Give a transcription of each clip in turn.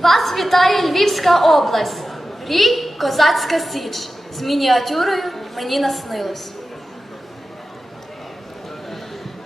Вас вітає Львівська область. Рій Козацька Січ. З мініатюрою мені наснилось.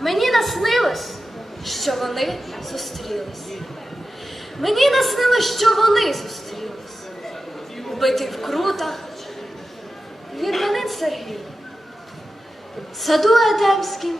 Мені наснилось, що вони зустрілись. Мені наснилось, що вони зустрілись. Вбитий в крутах. Вірменин Сергій. Саду Едемським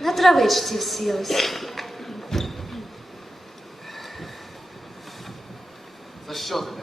на травичці всілись. За що тебе?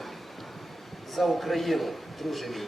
За Україну, друже мій.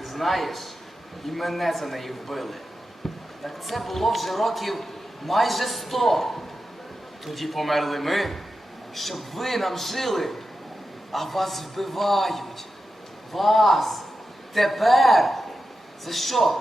Ти знаєш, і мене за неї вбили. Так це було вже років майже сто. Тоді померли ми, щоб ви нам жили, а вас вбивають. Вас. Тепер. За що?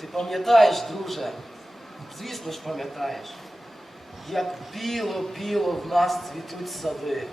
Ти пам'ятаєш, друже? Звісно ж пам'ятаєш, як біло-біло в нас цвітуть сади.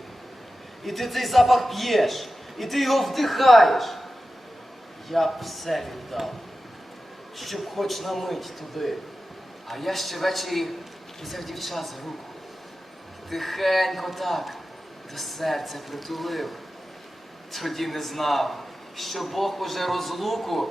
І ти цей запах п'єш, і ти його вдихаєш. Я б все віддав, щоб хоч на мить туди. А я ще ввечері взяв дівча за руку. Тихенько так до серця притулив. Тоді не знав, що Бог уже розлуку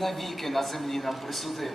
навіки на землі нам присудив.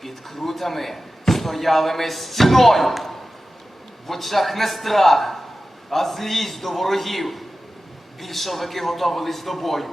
Під крутами стояли ми стіною. В очах не страх, а злість до ворогів. Більшовики готовились до бою.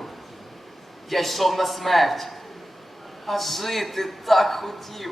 Я йшов на смерть, а жити так хотів.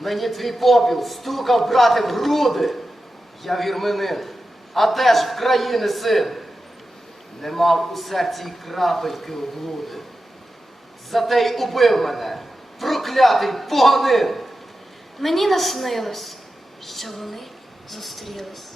Мені твій попіл стукав, брате, в груди. Я вірменин, а теж в країни син. Не мав у серці й крапельки облуди. Зате й убив мене, проклятий поганин. Мені наснилось, що вони зустрілись.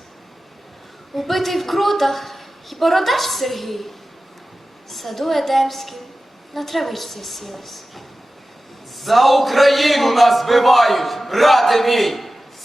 Убитий в крутах і бородач Сергій. В саду Едемським на травичці сілась. За Україну нас вбивають, брате мій!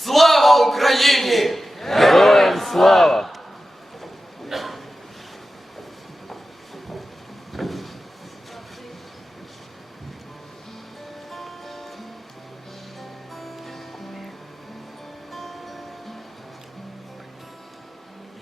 Слава Україні!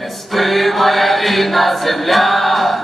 Не спи, моя рідна земля,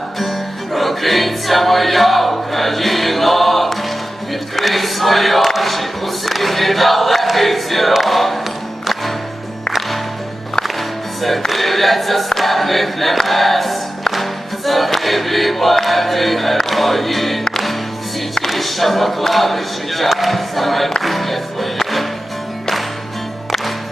прокинься моя Україно, відкрий свої очі у світлі далеких зірок. Все дивляться темних небес, загиблі поети герої, всі ті, що поклали життя за майбутнє твоє.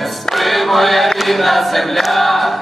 Не спи, моя рідна земля,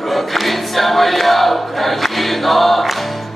прокинься моя Україно,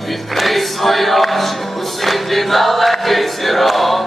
відкрий свої очі у світлі далеких зірок.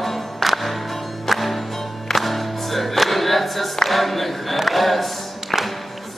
Дивляться з темних небес,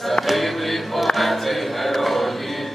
загиблі поети й герої,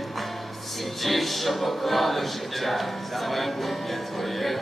всі ті, що поклали життя за майбутнє твоє.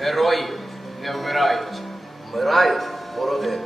Герої не вмирають. Вмирають вороги.